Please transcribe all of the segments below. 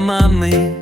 мами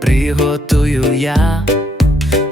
приготую я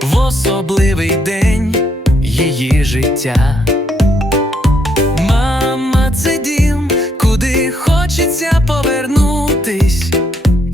в особливий день її життя. Мама, це дім, куди хочеться повернутись,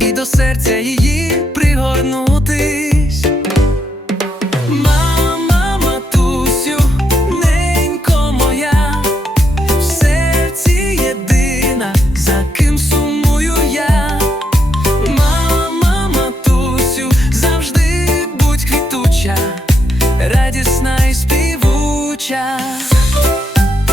і до серця її прийти.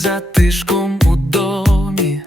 Затишком у домі,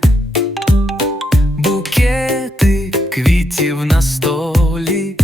букети квітів на столі.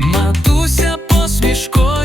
Матуся посмішкою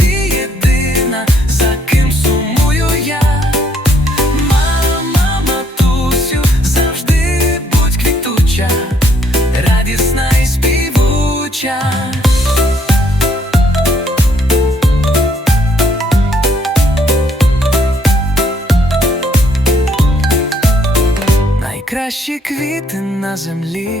Найкращі квіти на землі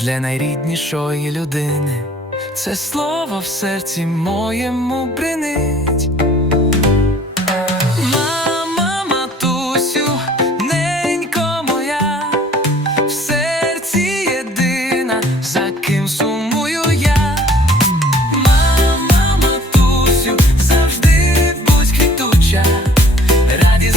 для найріднішої людини. Це слово в серці моєму бринить.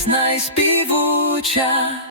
Радісна і співуча.